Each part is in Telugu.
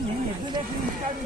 నేను ఇస్తాడు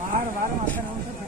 వారం వారం వస్తానే ఉంటుంది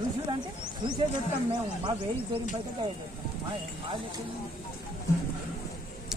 చూసారంటే చూసే చెప్తాం మేము మా మా లెక్క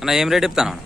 అన్న ఏం రేట్ చెప్తాను అన్న?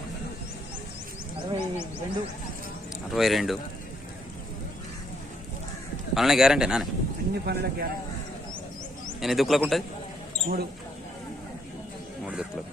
అరవై రెండు అరవై రెండు పనుల గ్యారంటీ నానే? అన్ని పనుల గ్యారెంటీ ఎన్ని దుక్కులకు ఉంటుంది? మూడు. మూడు దుక్కులకు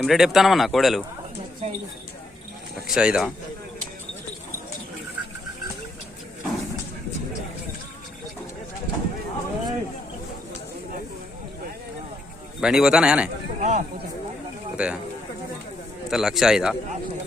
ఏం రేట్ చెప్తానమ్మా కోడలు? లక్ష ఐదు? బండికి పోతానా యానే. పోతాయా అయితే లక్ష ఐదా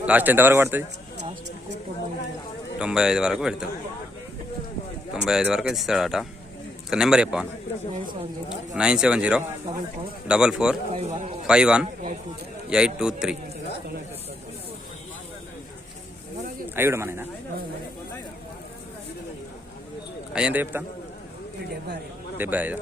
లాస్ట్ ఎంత వరకు పడుతుంది తొంభై ఐదు వరకు పెడతావు తొంభై ఐదు వరకు ఇస్తాడట నెంబర్ చెప్పాను nine seven zero double four five one eight two three అవి కూడా మనేనా ఎంత చెప్తాను డెబ్బై ఐదు డెబ్బై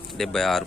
ఆరు. డెబ్బై ఆరు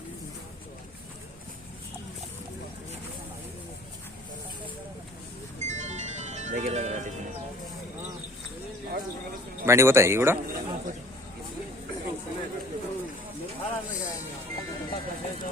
బండి పోతాయి ఇవి కూడా?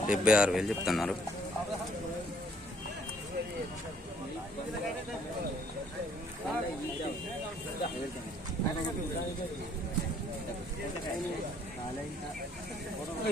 డెబ్బై ఆరు వేలు చెప్తున్నారు.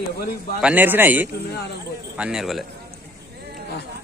ఎవరికి బాగా వలే నేర్చినాయి ఉన్నాయో ఆరం పోతుంది. పని నేర్వలే దక్కని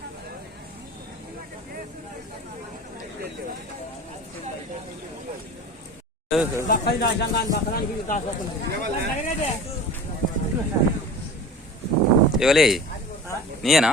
రాజ్యాంగాన్ని దక్కడానికి ఇది దాచుకోకుండా. ఇవ్వలే నీయేనా?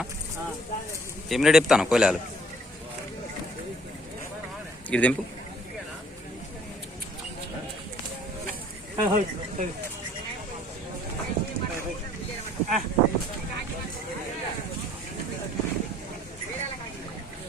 ఏం రేట్ చెప్తాను కోలాలు? ఇది దింపు.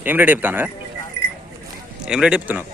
ఏం రేట్ చెప్తాను ఏం రేట్ చెప్తున్నావు?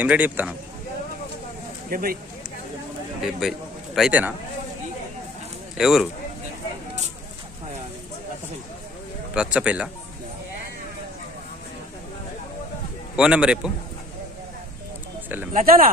ఏం రేట్ చెప్తాను డెబ్బై. రైతేనా? ఎవరు రచ్చపెల్ల. ఫోన్ నెంబర్ చెప్పు. Cell number. లచానా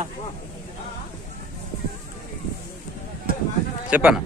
చెప్పనా?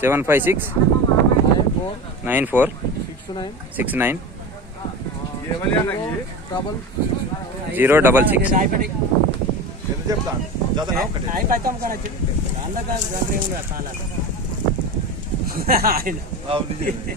Seven five six. Nine four. Six nine. Zero double six రాయపడి ఎంత చెప్తాను జతనా ఒకటి రాయపడతాం కానీ అందులో గంట ఏమి చాలా ఆయన అవును నిజమే.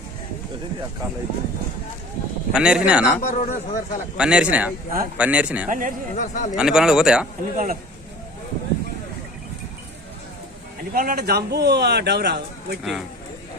నిజమే, ఆ కాళ్ళు అయిపోయినాయి. పని నేర్చినా అన్న పనులు పోతాయా అన్ని పనులు జంపు డౌరా.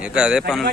ఇక అదే పనులు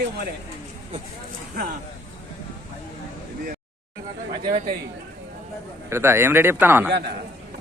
పెడతా. ఏం రేట్ చెప్తాను అన్న?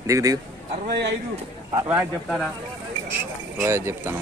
దిగు దిగు. అరవై ఐదు. అరవై ఐదు చెప్తానా? ఇరవై ఐదు చెప్తాను.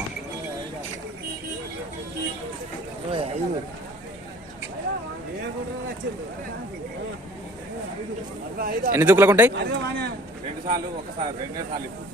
ఎన్ని దుక్కులకు ఉంటాయి? రెండు సార్లు ఒకసారి రెండే సార్లు ఇప్పుడు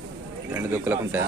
రెండు దుక్కులకు ఉంటాయా?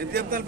ఎంత చెప్తాను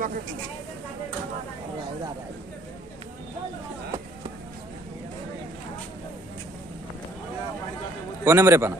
ఫోన్ నెంబర్ చెప్పాను?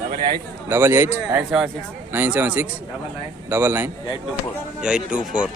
Double eight. Double eight. Nine seven six. Double nine. Eight two four. Eight two four.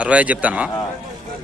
అరవై ఐదు చెప్తాను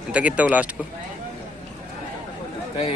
ఇంతకి ఇస్తావు లాస్ట్కు?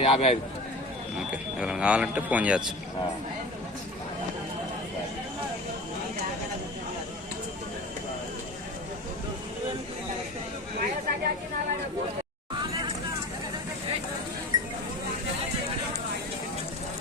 యాభై ఐదు. ఓకే ఎవరైనా కావాలంటే ఫోన్ చేయొచ్చు.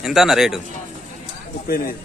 ఎంత అన్న రేటు? ముప్పై ఎనిమిది.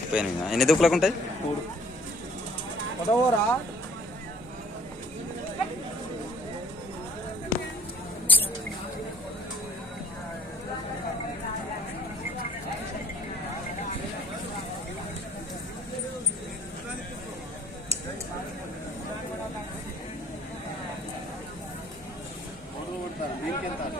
ముప్పై ఎనిమిది ఎన్ని దూకులకు ఉంటాయి? మూడు. పదవరా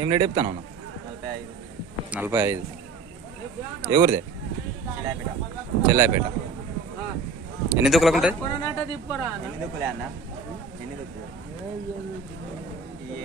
ఏం రేట్ చెప్తాను అన్న? నలభై ఐదు. ఏ ఐదు ఎవరిదే? చెల్లాయిపేట. ఎన్ని దుక్కులకు ఉంటాయి?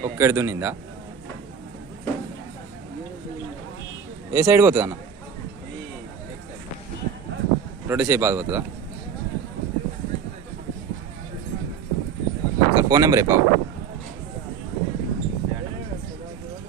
ఒక్కడి దున్నిందా? ఏ సైడ్ పోతుంది అన్న? రెండు సేపు బాధ పోతుందా? సార్ ఫోన్ నెంబర్ ఏ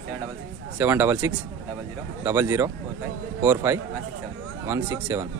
seven double six seven double six double zero. Double zero. Four five. Four five. One six seven. One six seven.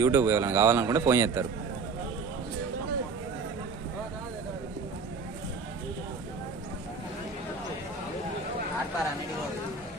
YouTube ఎవరైనా కావాలనుకుంటే ఫోన్ చేస్తారు.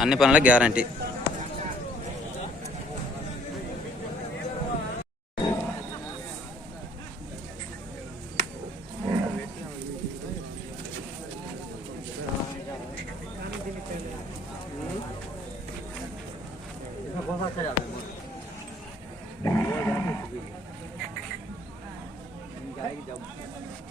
అన్ని పనుల గ్యారంటీ.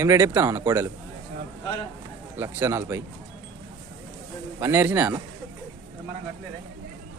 ఏం రేట్ చెప్తాను అన్న కోడలు? లక్ష నలభై. పన్ను నేర్చినా అన్న?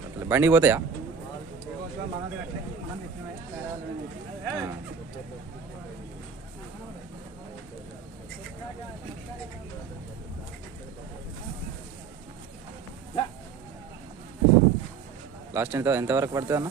అట్లా బండికి పోతాయా? లాస్ట్ ఎంత ఎంతవరకు పడుతుంది అన్న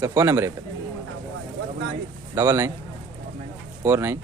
సార్ ఫోన్ నెంబర్ చెప్పారు double nine four nine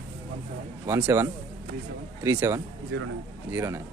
one seven three seven three seven zero nine zero nine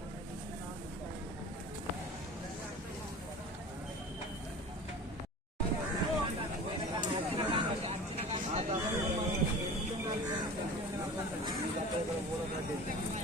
రావు నాన్న పడుకోండి నాలుగు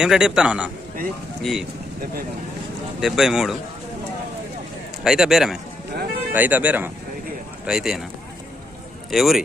ఏం రేట్ చెప్తాను అన్న? ఈ డెబ్బై మూడు. రైతా బేరమే? రైతా బేరమా? రైతేనా? ఏ ఊరి?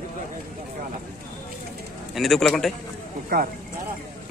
ఎన్ని దుక్కులకు ఉంటాయి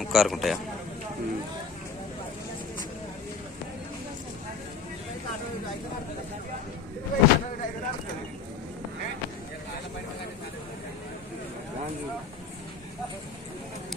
ముక్కారుకు ఉంటాయా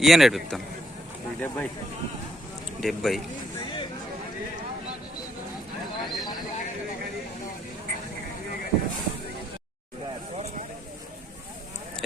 ఈయన చెప్తాను? డెబ్బై.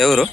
ఎవరు?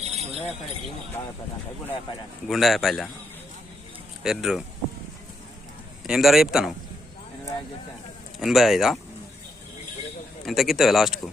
గుండాయపల్లి ఎడ్రు ఏం ధర చెప్తాను. ఎనభై ఐదా? ఎంతకి ఇస్తావే లాస్ట్కు?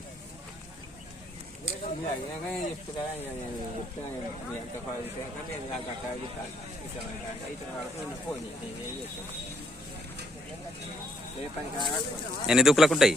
ఎన్ని దుక్కులకు ఉంటాయి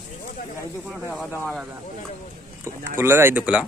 పుల్లది ఐదు దుక్కులా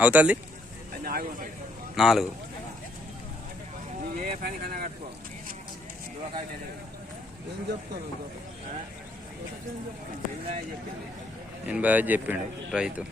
అవుతుంది నాలుగు ఎనభై ఐదు చెప్పిండు రైతు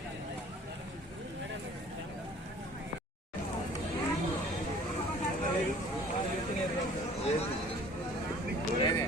లేదే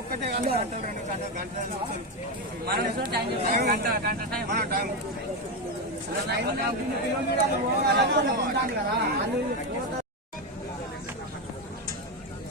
ఒక్కటే గంట గంట టైం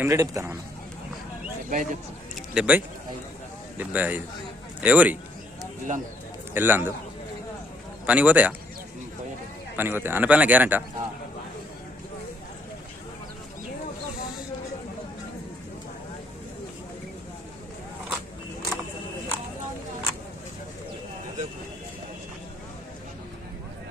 ఏం రేట్ చెప్తాను అన్న డెబ్బై? డెబ్బై ఐదు. ఎవరి? ఎల్లందు పని పోతాయా? పని పోతాయా? అన్న పైన గ్యారంటా?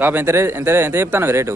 బాబు ఎంత రేట్ ఎంత ఎంత చెప్తాను రేటు?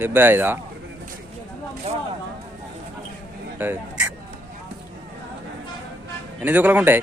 డెబ్బై ఐదా? ఎన్ని దుక్కులకు ఉంటాయి?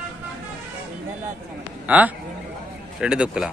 ఆ? రెండు దుక్కులా?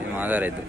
ఇది మాదా రైతు.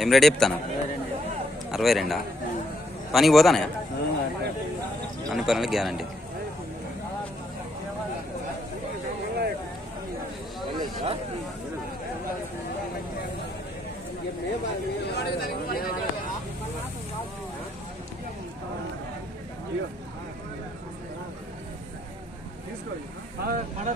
ఏం రేట్ చెప్తాను? అరవై రెండా? పనికి పోతానయా? అన్ని పనులు గ్యారంటీ.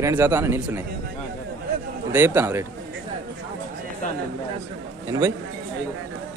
ఈ రెండు జాతా నిల్చున్నాయి ఎంత చెప్తాను రేటు? ఎనభై?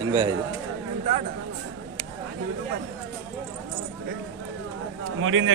ఎనభై ఐదు. మూడింది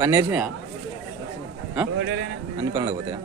పని నేర్చినాయా? అన్ని పనులకు పోతాయా?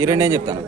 ఈ రెండు ఏం చెప్తాను?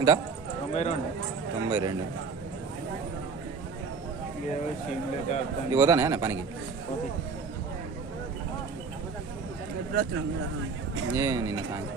ఎంత? తొంభై రెండు. తొంభై రెండు. ఇవి పోతానే పనికి? నిన్న సాయంత్రం.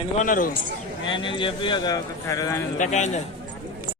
ఎందుకున్నారు నేను చెప్పి ఖరీదాని